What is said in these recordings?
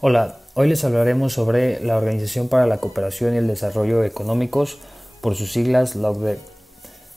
Hola, hoy les hablaremos sobre la Organización para la Cooperación y el Desarrollo Económicos, por sus siglas la OCDE.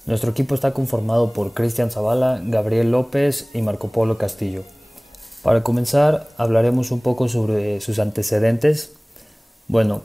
Nuestro equipo está conformado por Cristian Zavala, Gabriel López y Marco Polo Castillo. Para comenzar, hablaremos un poco sobre sus antecedentes. Bueno,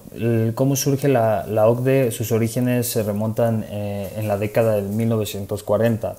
cómo surge la, OCDE, sus orígenes se remontan eh, en la década de 1940.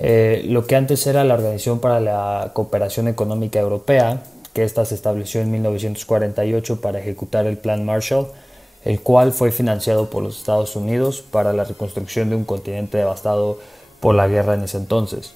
Eh, lo que antes era la Organización para la Cooperación Económica Europea que ésta se estableció en 1948 para ejecutar el Plan Marshall, el cual fue financiado por los Estados Unidos para la reconstrucción de un continente devastado por la guerra en ese entonces.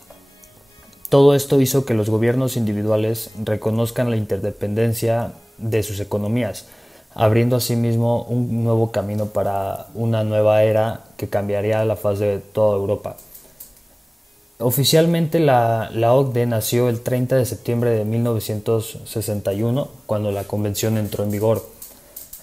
Todo esto hizo que los gobiernos individuales reconozcan la interdependencia de sus economías, abriendo asimismo un nuevo camino para una nueva era que cambiaría la faz de toda Europa. Oficialmente la, OCDE nació el 30 de septiembre de 1961, cuando la convención entró en vigor.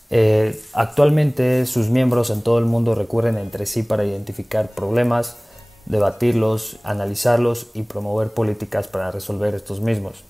Eh, actualmente sus miembros en todo el mundo recurren entre sí para identificar problemas, debatirlos, analizarlos y promover políticas para resolver estos mismos.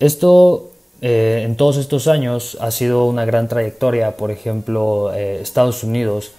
Esto eh, en todos estos años ha sido una gran trayectoria. Por ejemplo, eh, Estados Unidos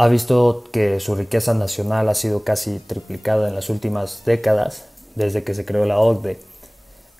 ha visto que su riqueza nacional ha sido casi triplicada en las últimas décadas desde que se creó la OCDE,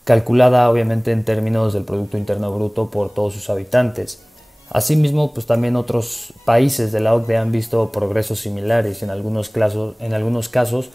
calculada obviamente en términos del Producto Interno Bruto por todos sus habitantes. Asimismo, pues también otros países de la OCDE han visto progresos similares, en algunos casos, en algunos casos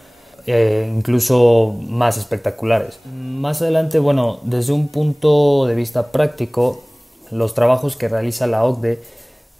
eh, incluso más espectaculares. Más adelante, bueno, desde un punto de vista práctico, los trabajos que realiza la OCDE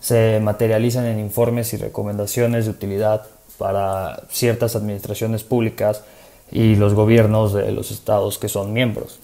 se materializan en informes y recomendaciones de utilidad para ciertas administraciones públicas y los gobiernos de los estados que son miembros,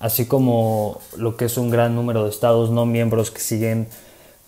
así como lo que es un gran número de estados no miembros que siguen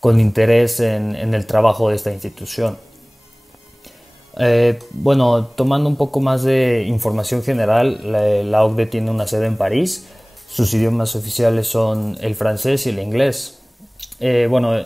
con interés en, el trabajo de esta institución. Eh, bueno, tomando un poco más de información general, la, OCDE tiene una sede en París, sus idiomas oficiales son el francés y el inglés. Eh, bueno,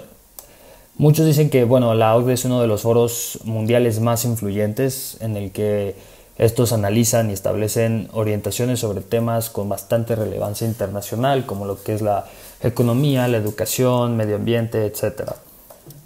Muchos dicen que bueno, la OCDE es uno de los foros mundiales más influyentes en el que estos analizan y establecen orientaciones sobre temas con bastante relevancia internacional, como lo que es la economía, la educación, medio ambiente, etc.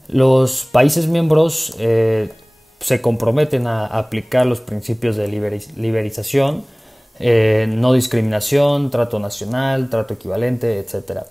Los países miembros eh, se comprometen a aplicar los principios de liberización, eh, no discriminación, trato nacional, trato equivalente, etc.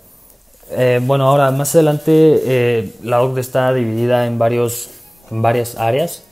Eh, bueno, ahora más adelante eh, la OCDE está dividida en, varios, en varias áreas.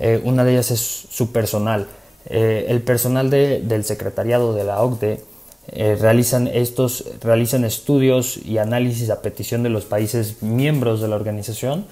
Eh, una de ellas es su personal. el personal de, del secretariado de la OCDE realizan, estos, realizan estudios y análisis a petición de los países miembros de la organización,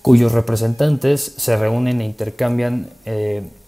cuyos representantes se reúnen e intercambian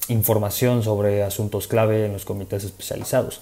información sobre asuntos clave en los comités especializados.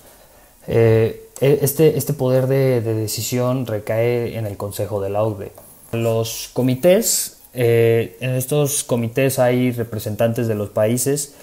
Eh, e, este, este poder de, decisión recae en el Consejo de la OCDE. Los comités, eh, en estos comités hay representantes de los países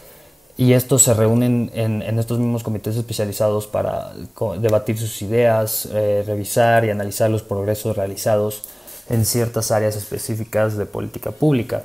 y estos se reúnen en, estos mismos comités especializados para debatir sus ideas, eh, revisar y analizar los progresos realizados en ciertas áreas específicas de política pública.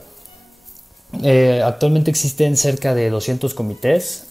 actualmente existen cerca de 200 comités,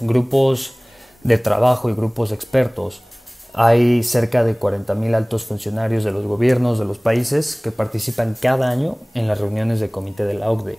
grupos de trabajo y grupos expertos. Hay cerca de 40.000 altos funcionarios de los gobiernos de los países que participan cada año en las reuniones de comité de la OCDE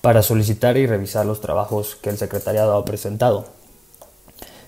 para solicitar y revisar los trabajos que el secretariado ha presentado.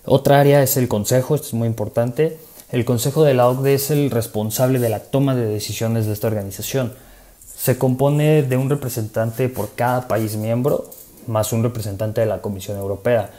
Otra área es el Consejo, esto es muy importante. El Consejo de la OCDE es el responsable de la toma de decisiones de esta organización. Se compone de un representante por cada país miembro, más un representante de la Comisión Europea.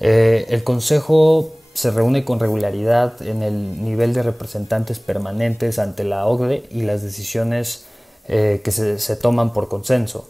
Eh, el Consejo se reúne con regularidad en el nivel de representantes permanentes ante la OCDE y las decisiones eh, que se, toman por consenso.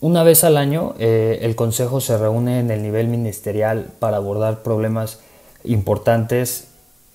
Una vez al año, eh, el Consejo se reúne en el nivel ministerial para abordar problemas importantes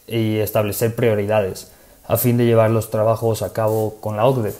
y establecer prioridades a fin de llevar los trabajos a cabo con la OCDE.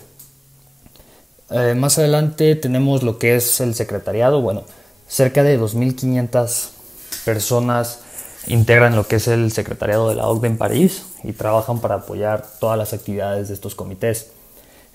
más adelante tenemos lo que es el secretariado, bueno, cerca de 2.500 personas integran lo que es el secretariado de la OCDE en París y trabajan para apoyar todas las actividades de estos comités.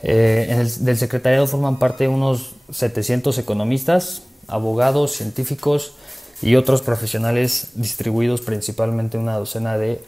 Eh, el, del secretariado forman parte unos 700 economistas, abogados, científicos y otros profesionales distribuidos principalmente en una docena de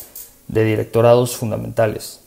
de directorados fundamentales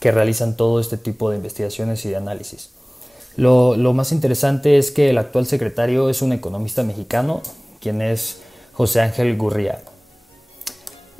que realizan todo este tipo de investigaciones y de análisis. Lo, más interesante es que el actual secretario es un economista mexicano, quien es José Ángel Gurría.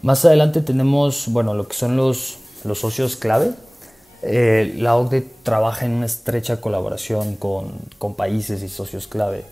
Más adelante tenemos, bueno, lo que son los, los socios clave. Eh, la OCDE trabaja en una estrecha colaboración con, con, países y socios clave,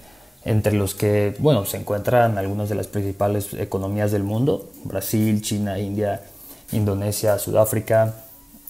entre los que, bueno, se encuentran algunas de las principales economías del mundo, Brasil, China, India, Indonesia, Sudáfrica,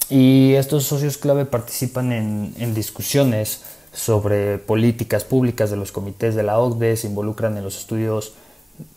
y estos socios clave participan en, en discusiones sobre políticas públicas de los comités de la OCDE, se involucran en los estudios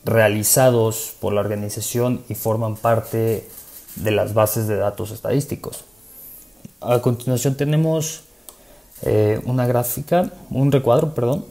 realizados por la organización y forman parte de las bases de datos estadísticos. A continuación tenemos eh, una gráfica, un recuadro, perdón,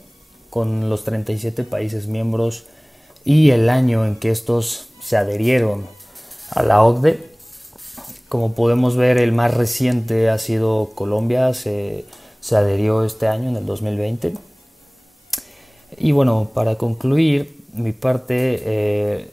con los 37 países miembros y el año en que estos se adherieron a la OCDE. Como podemos ver, el más reciente ha sido Colombia, se se adherió este año, en el 2020. Y bueno, para concluir mi parte, eh,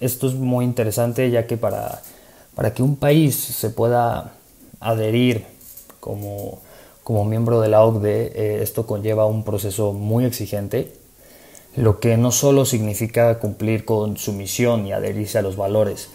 esto es muy interesante ya que para, para que un país se pueda adherir como, como miembro de la OCDE, eh, esto conlleva un proceso muy exigente, lo que no solo significa cumplir con su misión y adherirse a los valores,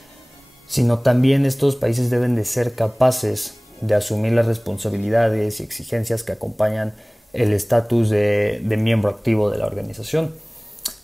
sino también estos países deben de ser capaces de asumir las responsabilidades y exigencias que acompañan el estatus de, miembro activo de la organización.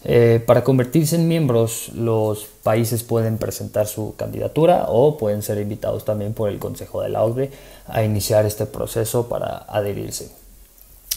Eh, para convertirse en miembros, los países pueden presentar su candidatura o pueden ser invitados también por el Consejo de la OCDE a iniciar este proceso para adherirse.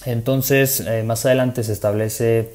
Entonces, eh, más adelante se establece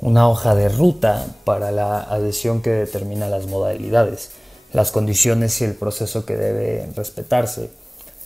una hoja de ruta para la adhesión que determina las modalidades, las condiciones y el proceso que debe respetarse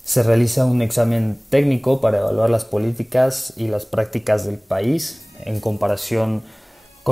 se realiza un examen técnico para evaluar las políticas y las prácticas del país en comparación con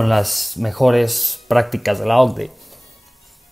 las mejores prácticas de la OCDE.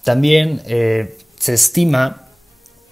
También eh, se estima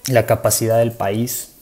la capacidad del país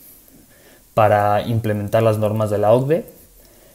para implementar las normas de la OCDE.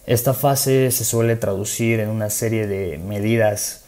Esta fase se suele traducir en una serie de medidas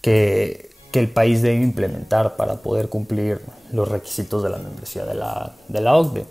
que, el país debe implementar para poder cumplir los requisitos de la membresía de la, de la OCDE.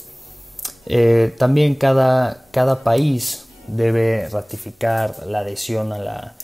Eh, también cada, cada, país debe ratificar la adhesión a la,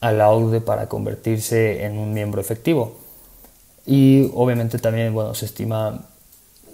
a la OCDE para convertirse en un miembro efectivo. Y obviamente también bueno, se estima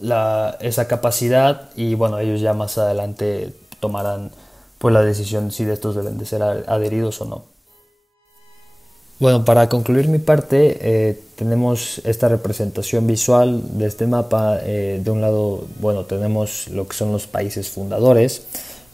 la, esa capacidad y bueno, ellos ya más adelante tomarán pues, la decisión si de estos deben de ser adheridos o no. Bueno, para concluir mi parte, eh, tenemos esta representación visual de este mapa. Eh, de un lado, bueno, tenemos lo que son los países fundadores,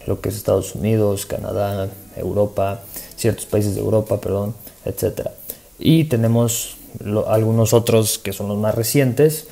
lo que es Estados Unidos, Canadá, Europa, ciertos países de Europa, perdón, etc. Y tenemos algunos otros que son los más recientes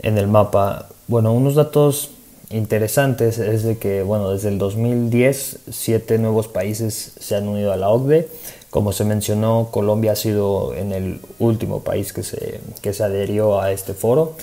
en el mapa. Bueno, unos datos interesantes es de que, bueno, desde el 2010, siete nuevos países se han unido a la OCDE como se mencionó, Colombia ha sido en el último país que se, que se adherió a este foro.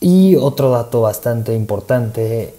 Y otro dato bastante importante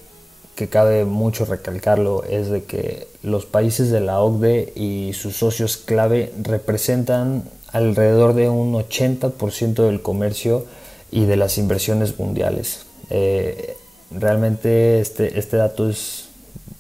que cabe mucho recalcarlo es de que los países de la OCDE y sus socios clave representan alrededor de un 80% del comercio y de las inversiones mundiales. Eh, realmente este, este dato es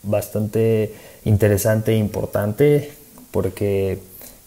bastante interesante e importante porque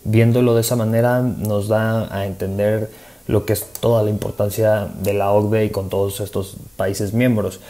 viéndolo de esa manera nos da a entender lo que es toda la importancia de la OCDE y con todos estos países miembros.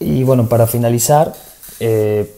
Y bueno, para finalizar, eh,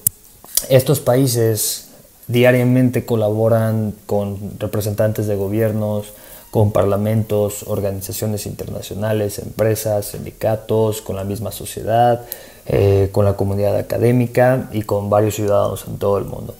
estos países diariamente colaboran con representantes de gobiernos, con parlamentos, organizaciones internacionales, empresas, sindicatos, con la misma sociedad, eh, con la comunidad académica y con varios ciudadanos en todo el mundo.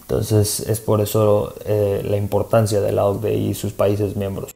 Entonces es por eso eh, la importancia de la OCDE y sus países miembros.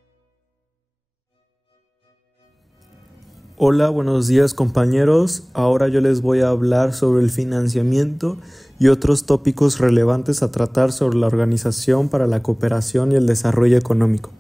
Hola, buenos días compañeros. Ahora yo les voy a hablar sobre el financiamiento y otros tópicos relevantes a tratar sobre la Organización para la Cooperación y el Desarrollo Económico.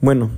Bueno,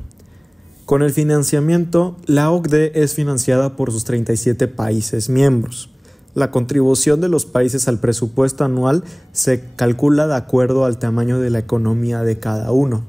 con el financiamiento, la OCDE es financiada por sus 37 países miembros. La contribución de los países al presupuesto anual se calcula de acuerdo al tamaño de la economía de cada uno.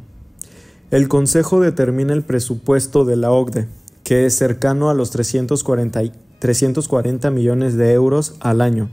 El Consejo determina el presupuesto de la OCDE, que es cercano a los 340, 340 millones de euros al año,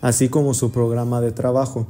así como su programa de trabajo,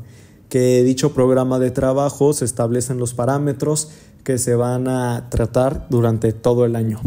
que dicho programa de trabajo se establecen los parámetros que se van a tratar durante todo el año.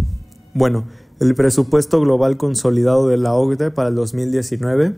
Bueno, el presupuesto global consolidado de la OCDE para el 2019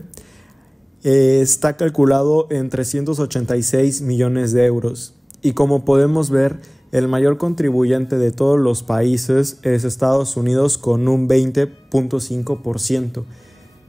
eh, está calculado en 386 millones de euros y como podemos ver, el mayor contribuyente de todos los países es Estados Unidos con un 20.5%.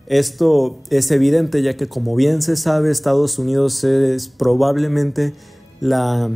Esto es evidente ya que como bien se sabe Estados Unidos es probablemente la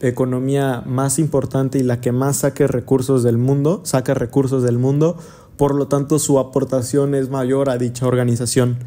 economía más importante y la que más saque recursos del mundo, saca recursos del mundo, por lo tanto su aportación es mayor a dicha organización.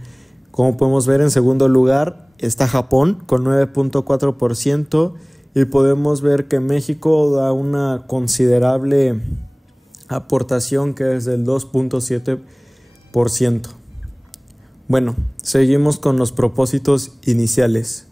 Como podemos ver en segundo lugar está Japón con 9.4% y podemos ver que México da una considerable aportación que es del 2.7%. Bueno, seguimos con los propósitos iniciales.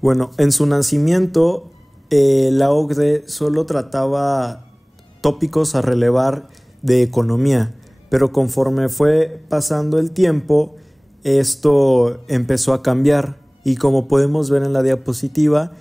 Bueno, en su nacimiento eh, la OCDE solo trataba tópicos a relevar de economía, pero conforme fue pasando el tiempo, esto empezó a cambiar y como podemos ver en la diapositiva,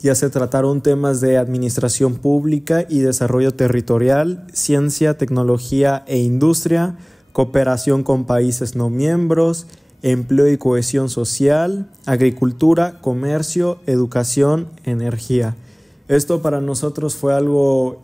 ya se trataron temas de administración pública y desarrollo territorial, ciencia, tecnología e industria, cooperación con países no miembros, empleo y cohesión social, agricultura, comercio, educación, energía. Esto para nosotros fue algo,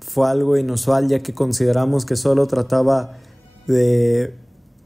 fue algo inusual ya que consideramos que solo trataba de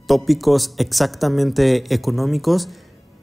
tópicos exactamente económicos,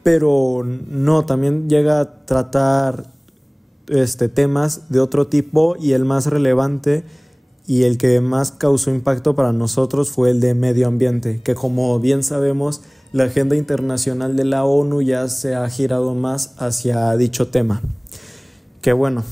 pero no, también llega a tratar este, temas de otro tipo y el más relevante y el que más causó impacto para nosotros fue el de medio ambiente, que como bien sabemos, la agenda internacional de la ONU ya se ha girado más hacia dicho tema. Que bueno,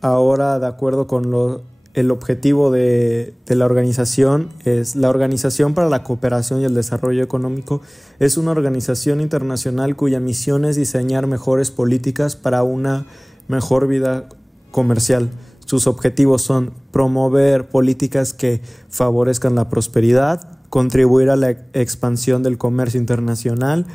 ahora de acuerdo con lo, el objetivo de, la organización es la Organización para la Cooperación y el Desarrollo Económico es una organización internacional cuya misión es diseñar mejores políticas para una mejor vida comercial. Sus objetivos son promover políticas que favorezcan la prosperidad, contribuir a la expansión del comercio internacional,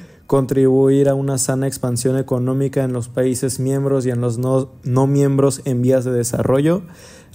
contribuir a una sana expansión económica en los países miembros y en los no, miembros en vías de desarrollo,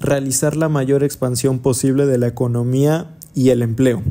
realizar la mayor expansión posible de la economía y el empleo.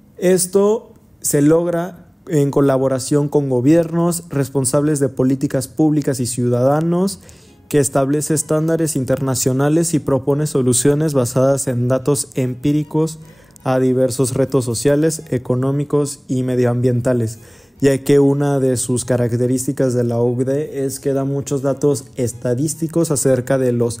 Esto se logra en colaboración con gobiernos, responsables de políticas públicas y ciudadanos, que establece estándares internacionales y propone soluciones basadas en datos empíricos a diversos retos sociales, económicos y medioambientales ya que una de sus características de la OCDE es que da muchos datos estadísticos acerca de los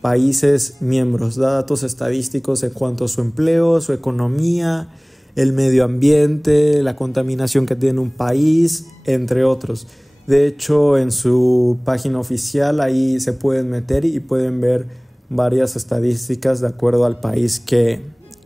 países miembros, da datos estadísticos en cuanto a su empleo, su economía, el medio ambiente, la contaminación que tiene un país, entre otros. De hecho, en su página oficial ahí se pueden meter y pueden ver varias estadísticas de acuerdo al país que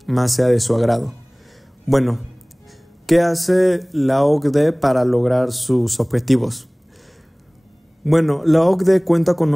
más sea de su agrado. Bueno, ¿Qué hace la OCDE para lograr sus objetivos? Bueno, la OCDE cuenta con,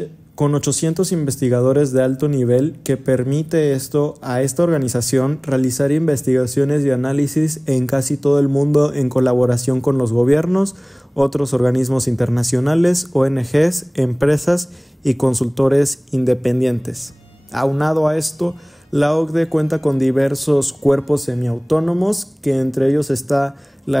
con 800 investigadores de alto nivel que permite esto a esta organización realizar investigaciones y análisis en casi todo el mundo en colaboración con los gobiernos, otros organismos internacionales, ONGs, empresas y consultores independientes. Aunado a esto, la OCDE cuenta con diversos cuerpos semiautónomos, que entre ellos está la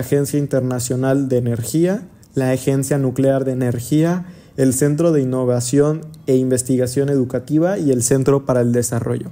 Agencia Internacional de Energía, la Agencia Nuclear de Energía, el Centro de Innovación e Investigación Educativa y el Centro para el Desarrollo.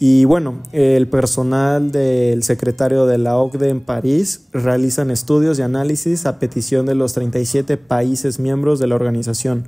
Y bueno, el personal del secretario de la OCDE en París realizan estudios y análisis a petición de los 37 países miembros de la organización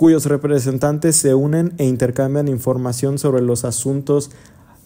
cuyos representantes se unen e intercambian información sobre los asuntos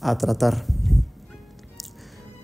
a tratar.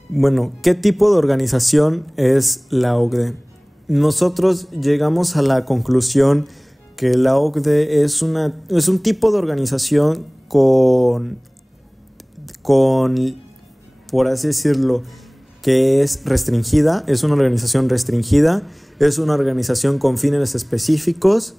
Bueno, ¿qué tipo de organización es la OCDE? Nosotros llegamos a la conclusión que la OCDE es, una, es un tipo de organización con, con, por así decirlo, que es restringida, es una organización restringida, es una organización con fines específicos.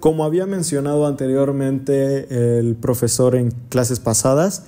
Como había mencionado anteriormente el profesor en clases pasadas,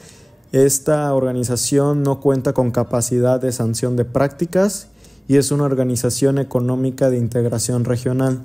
Esta organización no cuenta con capacidad de sanción de prácticas y es una organización económica de integración regional.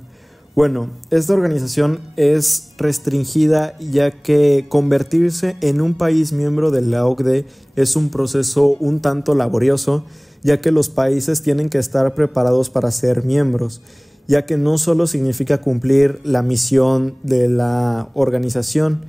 Bueno, esta organización es restringida ya que convertirse en un país miembro de la OCDE es un proceso un tanto laborioso, ya que los países tienen que estar preparados para ser miembros, ya que no solo significa cumplir la misión de la organización,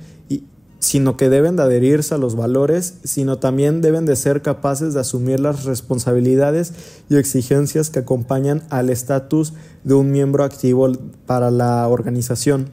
sino que deben de adherirse a los valores, sino también deben de ser capaces de asumir las responsabilidades y exigencias que acompañan al estatus de un miembro activo para la organización.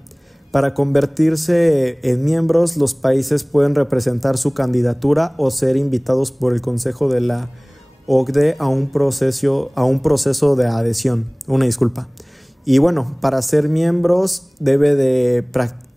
Para convertirse en miembros, los países pueden representar su candidatura o ser invitados por el Consejo de la OCDE a un proceso, a un proceso de adhesión. Una disculpa. Y bueno, para ser miembros debe de,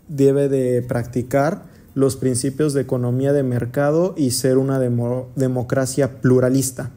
debe de practicar los principios de economía de mercado y ser una democracia pluralista.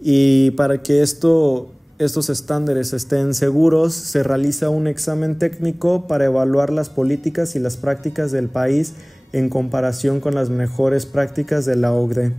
Y para que esto, estos estándares estén seguros, se realiza un examen técnico para evaluar las políticas y las prácticas del país en comparación con las mejores prácticas de la OCDE.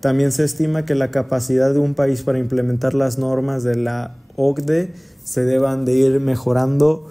También se estima que la capacidad de un país para implementar las normas de la OCDE se deban de ir mejorando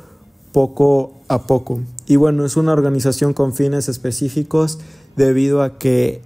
poco a poco. Y bueno, es una organización con fines específicos debido a que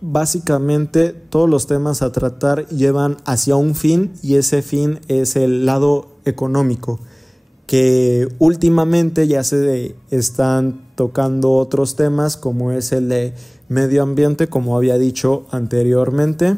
básicamente todos los temas a tratar llevan hacia un fin y ese fin es el lado económico que últimamente ya se están tocando otros temas como es el de medio ambiente como había dicho anteriormente.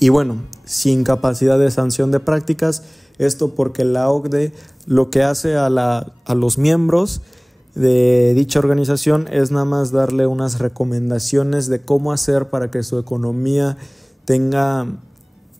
Y bueno sin capacidad de sanción de prácticas esto porque la OCDE lo que hace a, la, a los miembros de dicha organización es nada más darle unas recomendaciones de cómo hacer para que su economía tenga,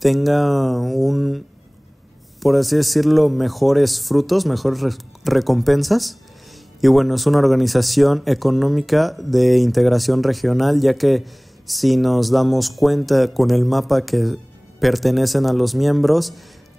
tenga un, por así decirlo, mejores frutos, mejores recompensas. Y bueno, es una organización económica de integración regional, ya que si nos damos cuenta con el mapa que pertenecen a los miembros,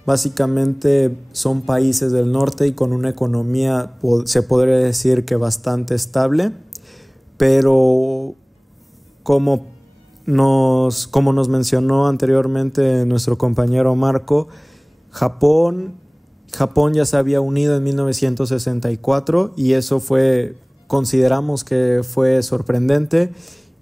Básicamente son países del norte y con una economía, se podría decir que bastante estable, pero como nos, como nos mencionó anteriormente nuestro compañero Marco, Japón, Japón ya se había unido en 1964 y eso fue, consideramos que fue sorprendente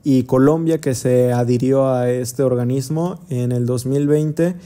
y Colombia que se adhirió a este organismo en el 2020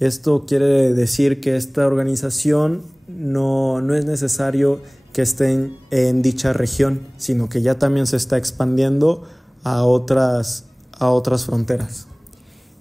esto quiere decir que esta organización no, es necesario que estén en dicha región, sino que ya también se está expandiendo a otras, a otras fronteras.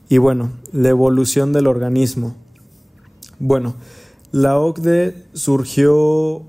Y bueno, la evolución del organismo. Bueno, la OCDE surgió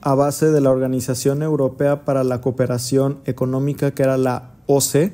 a base de la Organización Europea para la Cooperación Económica, que era la OCE,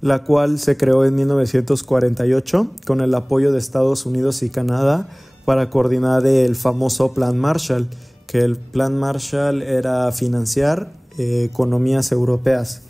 la cual se creó en 1948 con el apoyo de Estados Unidos y Canadá para coordinar el famoso Plan Marshall, que el Plan Marshall era financiar eh, economías europeas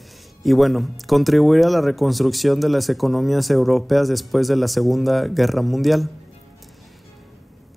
y bueno, contribuir a la reconstrucción de las economías europeas después de la Segunda Guerra Mundial.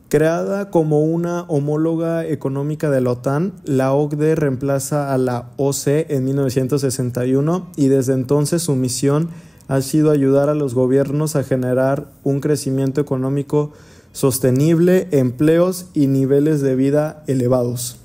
Creada como una homóloga económica de la OTAN, la OCDE reemplaza a la OCE en 1961 y desde entonces su misión ha sido ayudar a los gobiernos a generar un crecimiento económico sostenible, empleos y niveles de vida elevados.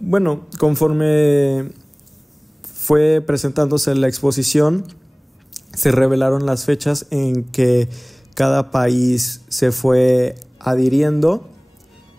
Bueno, conforme fue presentándose la exposición, se revelaron las fechas en que cada país se fue adhiriendo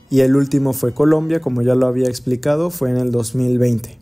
y el último fue Colombia, como ya lo había explicado, fue en el 2020.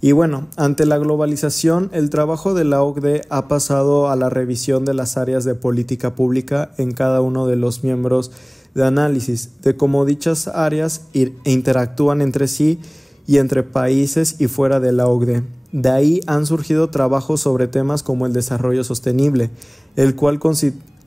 Y bueno, ante la globalización, el trabajo de la OCDE ha pasado a la revisión de las áreas de política pública en cada uno de los miembros de análisis, de cómo dichas áreas interactúan entre sí y entre países y fuera de la OCDE. De ahí han surgido trabajos sobre temas como el desarrollo sostenible, el cual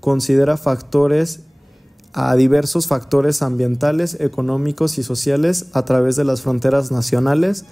considera factores a diversos factores ambientales, económicos y sociales a través de las fronteras nacionales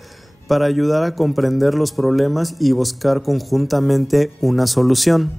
para ayudar a comprender los problemas y buscar conjuntamente una solución.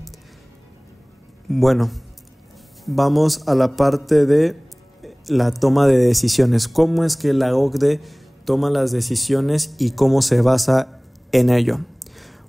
Bueno, vamos a la parte de la toma de decisiones. ¿Cómo es que la OCDE toma las decisiones y cómo se basa en ello?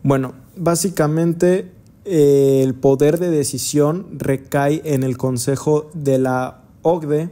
Bueno, básicamente el poder de decisión recae en el Consejo de la OCDE,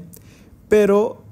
pero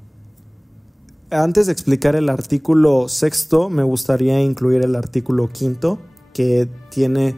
antes de explicar el artículo sexto, me gustaría incluir el artículo quinto, que tiene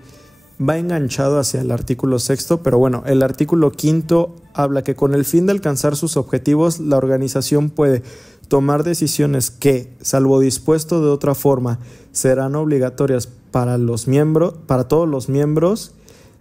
va enganchado hacia el artículo sexto, pero bueno, el artículo quinto habla que con el fin de alcanzar sus objetivos, la organización puede tomar decisiones que, salvo dispuesto de otra forma, serán obligatorias para los miembros, para todos los miembros,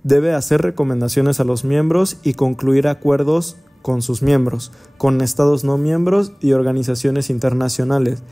debe hacer recomendaciones a los miembros y concluir acuerdos con sus miembros, con estados no miembros y organizaciones internacionales.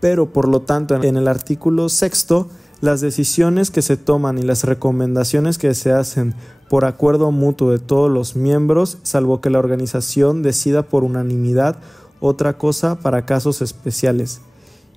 Pero por lo tanto, en el artículo sexto, las decisiones que se toman y las recomendaciones que se hacen por acuerdo mutuo de todos los miembros, salvo que la organización decida por unanimidad otra cosa para casos especiales.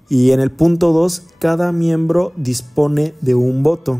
Y en el punto 2, cada miembro dispone de un voto.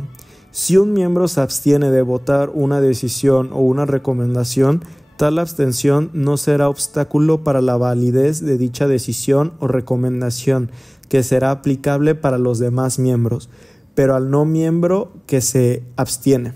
Si un miembro se abstiene de votar una decisión o una recomendación, tal abstención no será obstáculo para la validez de dicha decisión o recomendación, que será aplicable para los demás miembros, pero al no miembro que se abstiene.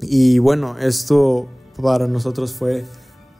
Y bueno, esto para nosotros fue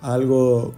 algo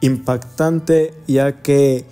impactante ya que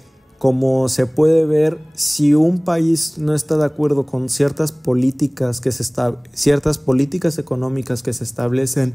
como se puede ver, si un país no está de acuerdo con ciertas políticas que se ciertas políticas económicas que se establecen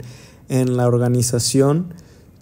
en la organización,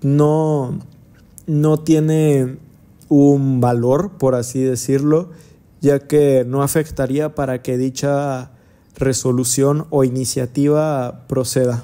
no, no tiene un valor, por así decirlo, ya que no afectaría para que dicha resolución o iniciativa proceda.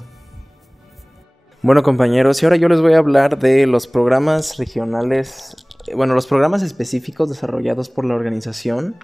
Bueno compañeros, y ahora yo les voy a hablar de los programas regionales, bueno, los programas específicos desarrollados por la organización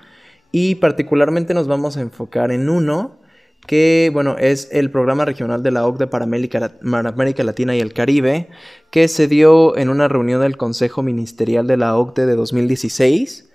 y particularmente nos vamos a enfocar en uno que, bueno, es el programa regional de la OCDE para América, Latina y el Caribe, que se dio en una reunión del Consejo Ministerial de la OCDE de 2016.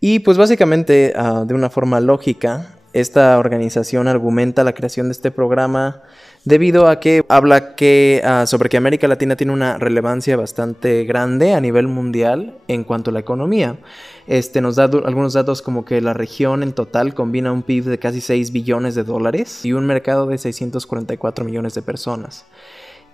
Y pues básicamente, ah, de una forma lógica, esta organización argumenta la creación de este programa debido a que habla que, ah, sobre que América Latina tiene una relevancia bastante grande a nivel mundial en cuanto a la economía. Este, nos da algunos datos como que la región en total combina un PIB de casi 6 billones de dólares y un mercado de 644 millones de personas.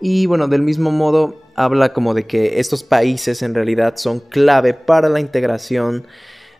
Y bueno, del mismo modo habla como de que estos países en realidad son clave para la integración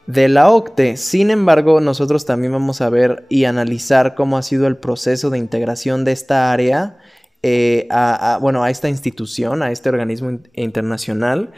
de la OCTE. Sin embargo, nosotros también vamos a ver y analizar cómo ha sido el proceso de integración de esta área eh, a, bueno, a esta institución, a este organismo internacional.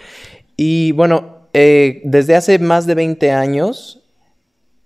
Y bueno, eh, desde hace más de 20 años,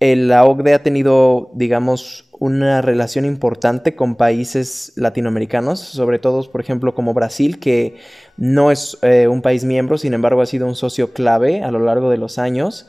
la OCDE ha tenido, digamos, una relación importante con países latinoamericanos, sobre todo, por ejemplo, como Brasil, que no es eh, un país miembro, sin embargo, ha sido un socio clave a lo largo de los años.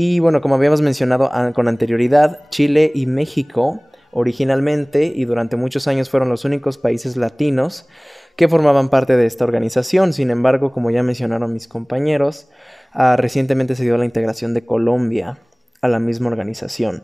Y bueno, como habíamos mencionado con anterioridad, Chile y México originalmente y durante muchos años fueron los únicos países latinos que formaban parte de esta organización. Sin embargo, como ya mencionaron mis compañeros, ah, recientemente se dio la integración de Colombia a la misma organización.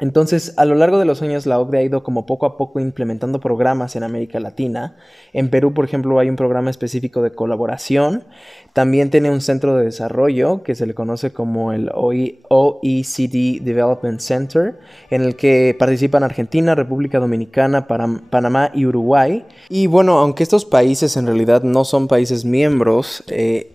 Entonces, a lo largo de los años, la OCDE ha ido como poco a poco implementando programas en América Latina. En Perú, por ejemplo, hay un programa específico de colaboración. También tiene un centro de desarrollo que se le conoce como el OECD Development Center, en el que participan Argentina, República Dominicana, Panamá y Uruguay. Y bueno, aunque estos países en realidad no son países miembros, eh,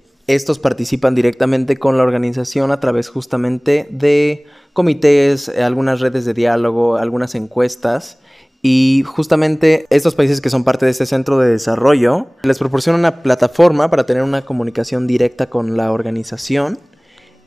estos participan directamente con la organización a través justamente de comités, eh, algunas redes de diálogo, algunas encuestas. Y justamente estos países que son parte de este centro de desarrollo les proporcionan una plataforma para tener una comunicación directa con la organización.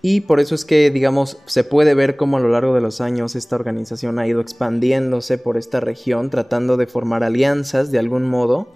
Y por eso es que, digamos, se puede ver cómo a lo largo de los años esta organización ha ido expandiéndose por esta región, tratando de formar alianzas de algún modo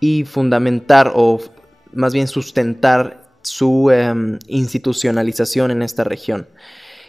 y fundamentar o más bien sustentar su em, institucionalización en esta región.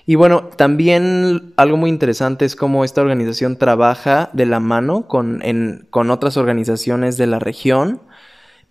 Y bueno, también algo muy interesante es cómo esta organización trabaja de la mano con, con otras organizaciones de la región.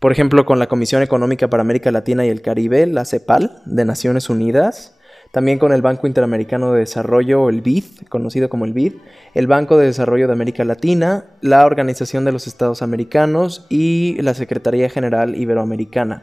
Por ejemplo, con la Comisión Económica para América Latina y el Caribe, la CEPAL, de Naciones Unidas también con el Banco Interamericano de Desarrollo, el BID, conocido como el BID, el Banco de Desarrollo de América Latina, la Organización de los Estados Americanos y la Secretaría General Iberoamericana.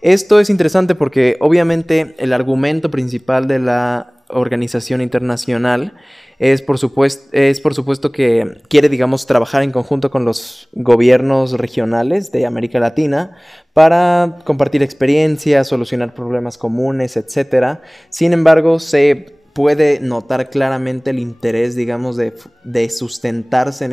Esto es interesante porque obviamente el argumento principal de la organización internacional es por, supuesto, es por supuesto que quiere, digamos, trabajar en conjunto con los gobiernos regionales de América Latina para compartir experiencias, solucionar problemas comunes, etc. Sin embargo, se puede notar claramente el interés, digamos, de, sustentarse en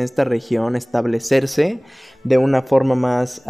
esta región, establecerse de una forma más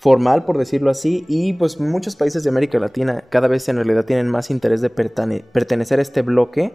formal, por decirlo así, y pues muchos países de América Latina cada vez en realidad tienen más interés de pertenecer a este bloque,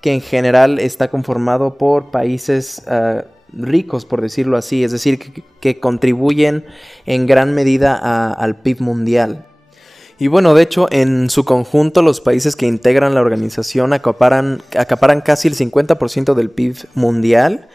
que en general está conformado por países ah, ricos, por decirlo así, es decir, que, contribuyen en gran medida al PIB mundial. Y bueno, de hecho, en su conjunto los países que integran la organización acaparan, acaparan casi el 50% del PIB mundial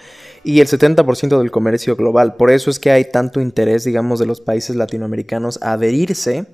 y el 70% del comercio global. Por eso es que hay tanto interés, digamos, de los países latinoamericanos a adherirse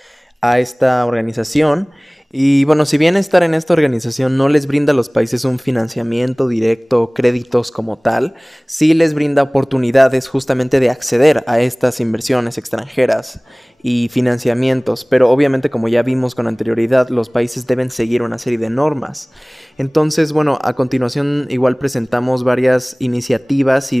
a esta organización. Y bueno, si bien estar en esta organización no les brinda a los países un financiamiento directo, créditos como tal, sí les brinda oportunidades justamente de acceder a estas inversiones extranjeras y financiamientos, pero obviamente como ya vimos con anterioridad, los países deben seguir una serie de normas. Entonces, bueno, a continuación igual presentamos varias iniciativas y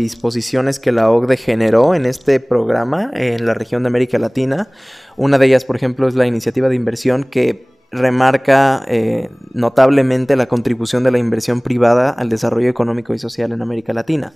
disposiciones que la OCDE generó en este programa en la región de América Latina. Una de ellas, por ejemplo, es la iniciativa de inversión que remarca eh, notablemente la contribución de la inversión privada al desarrollo económico y social en América Latina.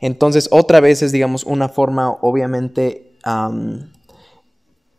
Entonces, otra vez es, digamos, una forma obviamente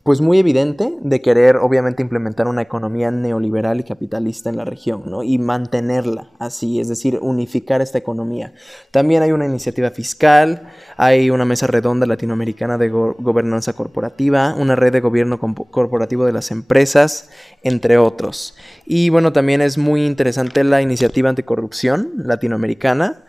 pues muy evidente de querer obviamente implementar una economía neoliberal y capitalista en la región, ¿no? Y mantenerla así, es decir, unificar esta economía. También hay una iniciativa fiscal, hay una mesa redonda latinoamericana de gobernanza corporativa, una red de gobierno corporativo de las empresas, entre otros. Y bueno, también es muy interesante la iniciativa anticorrupción latinoamericana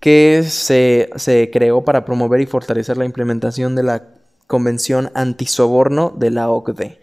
que se, se creó para promover y fortalecer la implementación de la Convención Antisoborno de la OCDE.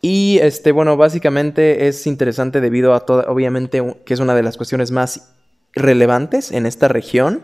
Y este, bueno, básicamente es interesante debido a todo, obviamente, que es una de las cuestiones más relevantes en esta región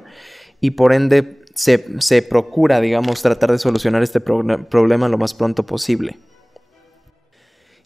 y por ende se, procura, digamos, tratar de solucionar este problema lo más pronto posible.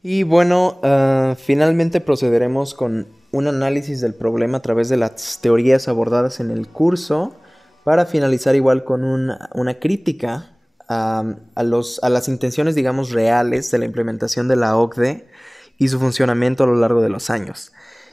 Y bueno, ah, finalmente procederemos con un análisis del problema a través de las teorías abordadas en el curso para finalizar igual con una crítica a, los, a las intenciones, digamos, reales de la implementación de la OCDE y su funcionamiento a lo largo de los años.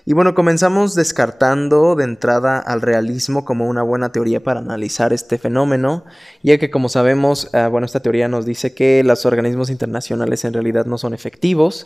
Y bueno, comenzamos descartando de entrada al realismo como una buena teoría para analizar este fenómeno, ya que como sabemos, ah, bueno, esta teoría nos dice que los organismos internacionales en realidad no son efectivos,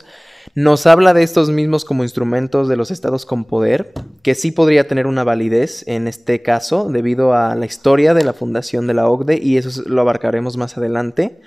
nos habla de estos mismos como instrumentos de los estados con poder, que sí podría tener una validez en este caso debido a la historia de la fundación de la OCDE y eso lo abarcaremos más adelante.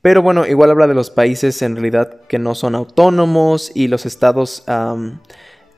Pero bueno, igual habla de los países en realidad que no son autónomos y los estados,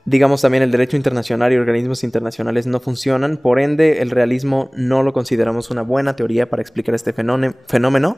digamos también el derecho internacional y organismos internacionales no funcionan, por ende el realismo no lo consideramos una buena teoría para explicar este fenómeno.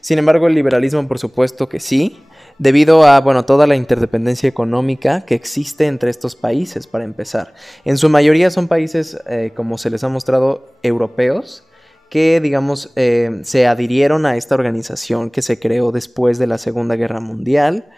Sin embargo, el liberalismo por supuesto que sí debido a bueno, toda la interdependencia económica que existe entre estos países, para empezar. En su mayoría son países, eh, como se les ha mostrado, europeos, que, digamos, eh, se adhirieron a esta organización que se creó después de la Segunda Guerra Mundial.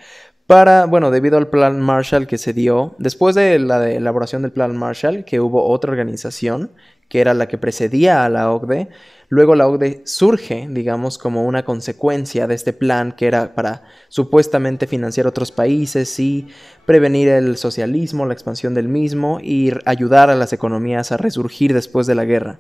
Para, bueno, debido al plan Marshall que se dio, después de la elaboración del plan Marshall, que hubo otra organización, que era la que precedía a la OCDE, Luego la OCDE surge, digamos, como una consecuencia de este plan que era para supuestamente financiar otros países y prevenir el socialismo, la expansión del mismo y ayudar a las economías a resurgir después de la guerra.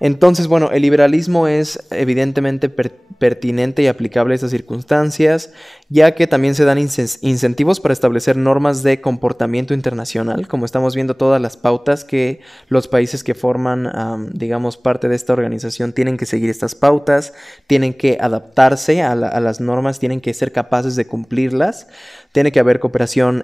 Entonces, bueno, el liberalismo es evidentemente pertinente y aplicable a estas circunstancias, ya que también se dan incentivos para establecer normas de comportamiento internacional, como estamos viendo todas las pautas que los países que forman, digamos, parte de esta organización tienen que seguir estas pautas, tienen que adaptarse a, a las normas, tienen que ser capaces de cumplirlas, tiene que haber cooperación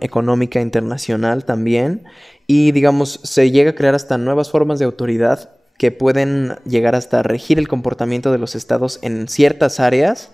económica internacional también, y digamos, se llega a crear hasta nuevas formas de autoridad que pueden llegar hasta regir el comportamiento de los estados en ciertas áreas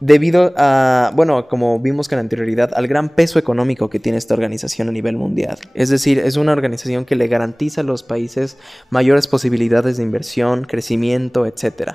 debido a, bueno, como vimos con anterioridad, al gran peso económico que tiene esta organización a nivel mundial. Es decir, es una organización que le garantiza a los países mayores posibilidades de inversión, crecimiento, etc.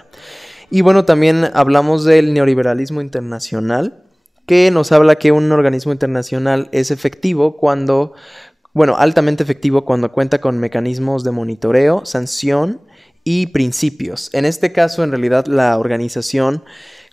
Y bueno, también hablamos del neoliberalismo internacional, que nos habla que un organismo internacional es efectivo cuando bueno, altamente efectivo cuando cuenta con mecanismos de monitoreo, sanción y principios. En este caso, en realidad, la organización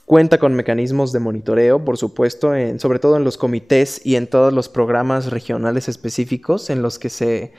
cuenta con mecanismos de monitoreo, por supuesto, sobre todo en los comités y en todos los programas regionales específicos en los que se,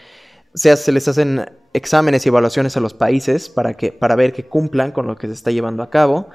se, les hacen exámenes y evaluaciones a los países para, que, para ver que cumplan con lo que se está llevando a cabo.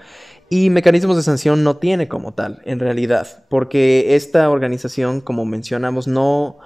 Y mecanismos de sanción no tiene como tal, en realidad, porque esta organización, como mencionamos, no,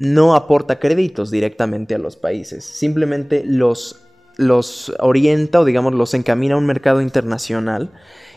no aporta créditos directamente a los países, simplemente los los orienta o digamos los encamina a un mercado internacional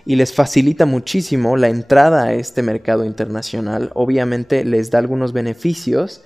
y les facilita muchísimo la entrada a este mercado internacional. Obviamente les da algunos beneficios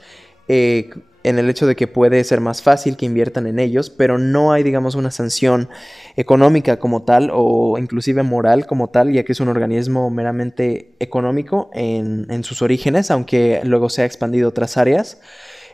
eh, en el hecho de que puede ser más fácil que inviertan en ellos, pero no hay digamos una sanción económica como tal o inclusive moral como tal, ya que es un organismo meramente económico en, en sus orígenes, aunque luego se ha expandido a otras áreas.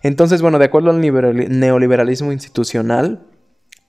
Entonces, bueno, de acuerdo al neoliberalismo institucional,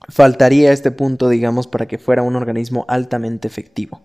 faltaría este punto, digamos, para que fuera un organismo altamente efectivo.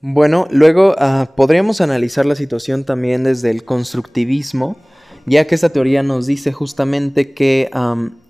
Bueno, luego ah, podríamos analizar la situación también desde el constructivismo, ya que esta teoría nos dice justamente que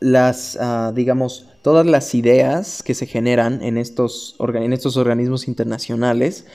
las, ah, digamos, todas las ideas que se generan en estos, en estos organismos internacionales,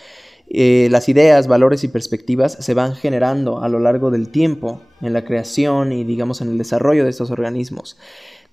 eh, las ideas, valores y perspectivas se van generando a lo largo del tiempo en la creación y digamos en el desarrollo de estos organismos.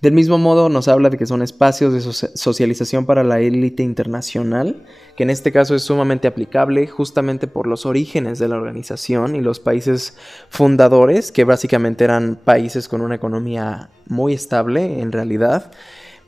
Del mismo modo nos habla de que son espacios de socialización para la élite internacional, que en este caso es sumamente aplicable justamente por los orígenes de la organización y los países fundadores, que básicamente eran países con una economía muy estable en realidad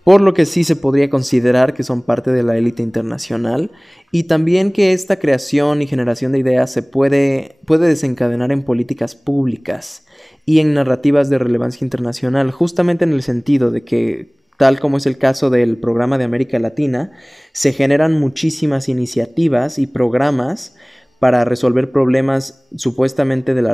por lo que sí se podría considerar que son parte de la élite internacional y también que esta creación y generación de ideas se puede, puede desencadenar en políticas públicas y en narrativas de relevancia internacional, justamente en el sentido de que, tal como es el caso del programa de América Latina, se generan muchísimas iniciativas y programas para resolver problemas supuestamente de la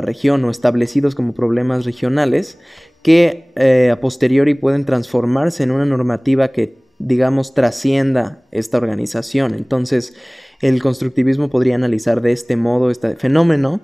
región o establecidos como problemas regionales que eh, a posteriori pueden transformarse en una normativa que digamos trascienda esta organización. Entonces el constructivismo podría analizar de este modo este fenómeno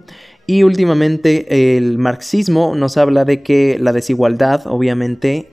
y últimamente el marxismo nos habla de que la desigualdad obviamente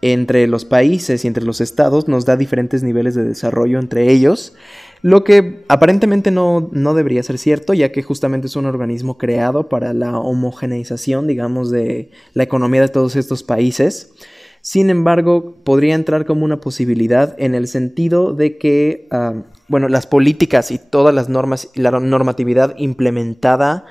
entre los países y entre los estados nos da diferentes niveles de desarrollo entre ellos lo que aparentemente no, debería ser cierto, ya que justamente es un organismo creado para la homogeneización, digamos, de la economía de todos estos países. Sin embargo, podría entrar como una posibilidad en el sentido de que, ah, bueno, las políticas y todas las normas y la normatividad implementada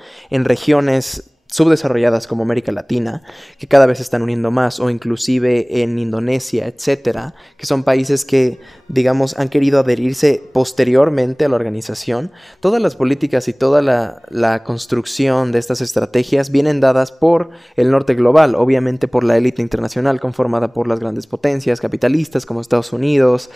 en regiones subdesarrolladas como América Latina, que cada vez se están uniendo más, o inclusive en Indonesia, etcétera, que son países que, digamos, han querido adherirse posteriormente a la organización, todas las políticas y toda la, la construcción de estas estrategias vienen dadas por el norte global, obviamente por la élite internacional conformada por las grandes potencias capitalistas como Estados Unidos,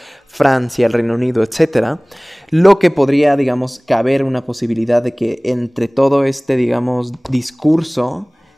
Francia, el Reino Unido, etcétera, lo que podría, digamos, caber una posibilidad de que entre todo este, digamos, discurso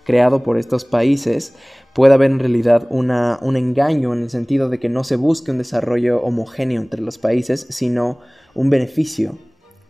creado por estos países puede haber en realidad una, un engaño en el sentido de que no se busque un desarrollo homogéneo entre los países, sino un beneficio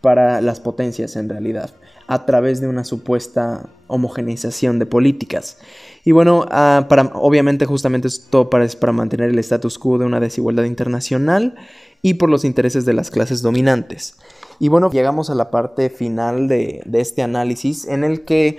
para las potencias en realidad, a través de una supuesta homogeneización de políticas. Y bueno, ah, para, obviamente justamente esto para, es para mantener el status quo de una desigualdad internacional y por los intereses de las clases dominantes. Y bueno, llegamos a la parte final de, de este análisis en el que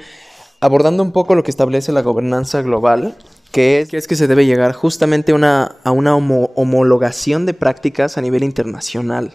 abordando un poco lo que establece la gobernanza global, que es, que, se debe llegar justamente a una homologación de prácticas a nivel internacional,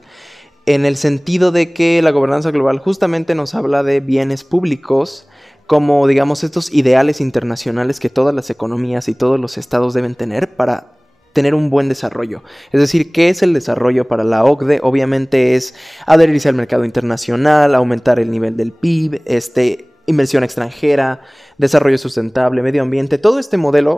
en el sentido de que la gobernanza global justamente nos habla de bienes públicos, como digamos estos ideales internacionales que todas las economías y todos los estados deben tener para tener un buen desarrollo. Es decir, ¿qué es el desarrollo para la OCDE? Obviamente es adherirse al mercado internacional, aumentar el nivel del PIB, este, inversión extranjera, desarrollo sustentable, medio ambiente, todo este modelo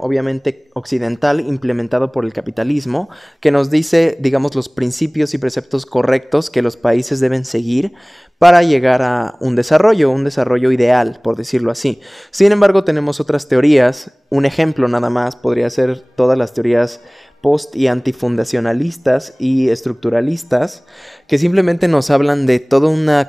obviamente occidental implementado por el capitalismo que nos dice, digamos, los principios y preceptos correctos que los países deben seguir para llegar a un desarrollo, un desarrollo ideal, por decirlo así. Sin embargo, tenemos otras teorías. Un ejemplo nada más podría ser todas las teorías post y antifundacionalistas y estructuralistas que simplemente nos hablan de toda una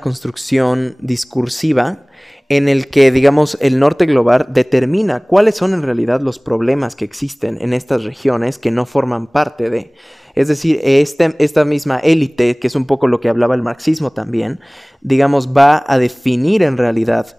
construcción discursiva en el que, digamos, el norte global determina cuáles son en realidad los problemas que existen en estas regiones que no forman parte de. Es decir, este, esta misma élite, que es un poco lo que hablaba el marxismo también, digamos, va a definir en realidad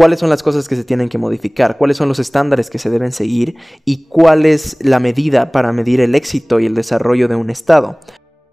cuáles son las cosas que se tienen que modificar, cuáles son los estándares que se deben seguir y cuál es la medida para medir el éxito y el desarrollo de un Estado.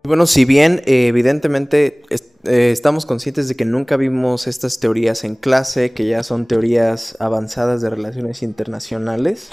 Bueno, si bien eh, evidentemente eh, estamos conscientes de que nunca vimos estas teorías en clase, que ya son teorías avanzadas de relaciones internacionales,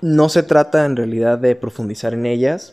no se trata en realidad de profundizar en ellas,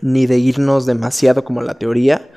ni de irnos demasiado como la teoría.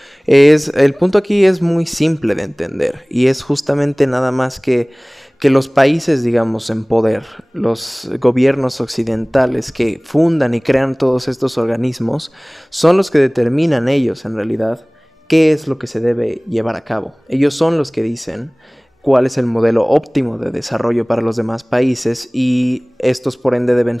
Es, el punto aquí es muy simple de entender y es justamente nada más que que los países, digamos, en poder, los gobiernos occidentales que fundan y crean todos estos organismos, son los que determinan ellos, en realidad, qué es lo que se debe llevar a cabo. Ellos son los que dicen cuál es el modelo óptimo de desarrollo para los demás países y estos por ende deben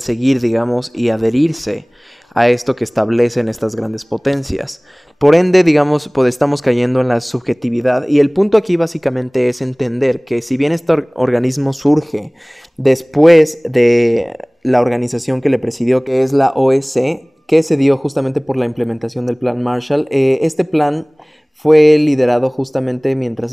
seguir, digamos, y adherirse a esto que establecen estas grandes potencias. Por ende, digamos, pues estamos cayendo en la subjetividad y el punto aquí básicamente es entender que si bien este organismo surge después de la organización que le presidió, que es la OSCE, que se dio justamente por la implementación del Plan Marshall, eh, este plan fue liderado justamente mientras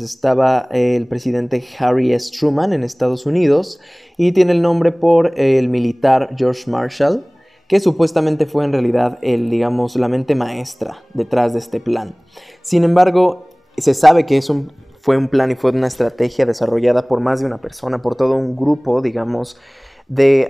estaba el presidente Harry S. Truman en Estados Unidos y tiene el nombre por el militar George Marshall que supuestamente fue en realidad el, digamos, la mente maestra detrás de este plan. Sin embargo, se sabe que es un, fue un plan y fue una estrategia desarrollada por más de una persona, por todo un grupo, digamos, de,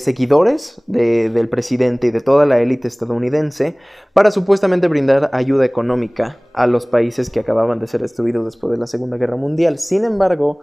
seguidores del presidente y de toda la élite estadounidense para supuestamente brindar ayuda económica a los países que acababan de ser destruidos después de la Segunda Guerra Mundial. Sin embargo,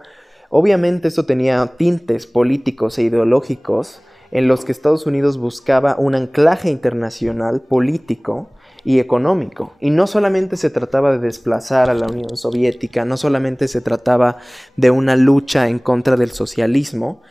obviamente eso tenía tintes políticos e ideológicos en los que Estados Unidos buscaba un anclaje internacional político y económico. Y no solamente se trataba de desplazar a la Unión Soviética, no solamente se trataba de una lucha en contra del socialismo,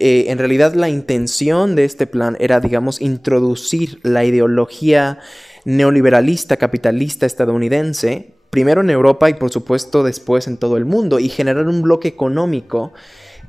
eh, en realidad la intención de este plan era, digamos, introducir la ideología neoliberalista capitalista estadounidense, primero en Europa y por supuesto después en todo el mundo, y generar un bloque económico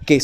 que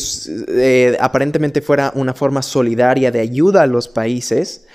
eh, aparentemente fuera una forma solidaria de ayuda a los países,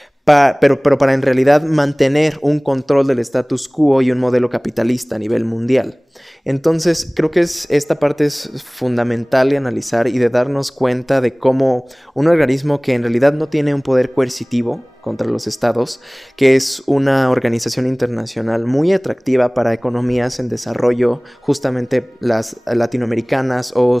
pero, para en realidad mantener un control del status quo y un modelo capitalista a nivel mundial. Entonces, creo que es, esta parte es fundamental de analizar y de darnos cuenta de cómo un organismo que en realidad no tiene un poder coercitivo, contra los estados, que es una organización internacional muy atractiva para economías en desarrollo, justamente las latinoamericanas o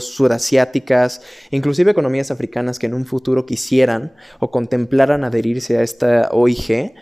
sudasiáticas, inclusive economías africanas que en un futuro quisieran o contemplaran adherirse a esta OIG,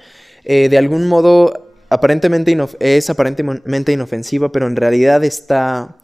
eh, de algún modo aparentemente es aparentemente inofensiva, pero en realidad está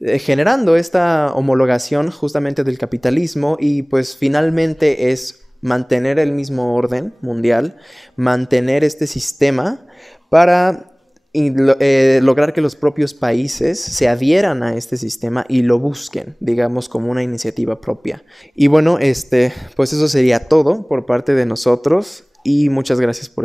eh, generando esta homologación justamente del capitalismo y pues finalmente es mantener el mismo orden mundial, mantener este sistema para eh, lograr que los propios países se adhieran a este sistema y lo busquen, digamos, como una iniciativa propia. Y bueno, este, pues eso sería todo por parte de nosotros y muchas gracias por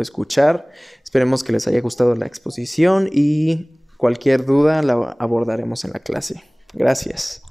escuchar. Esperemos que les haya gustado la exposición y cualquier duda la abordaremos en la clase. Gracias.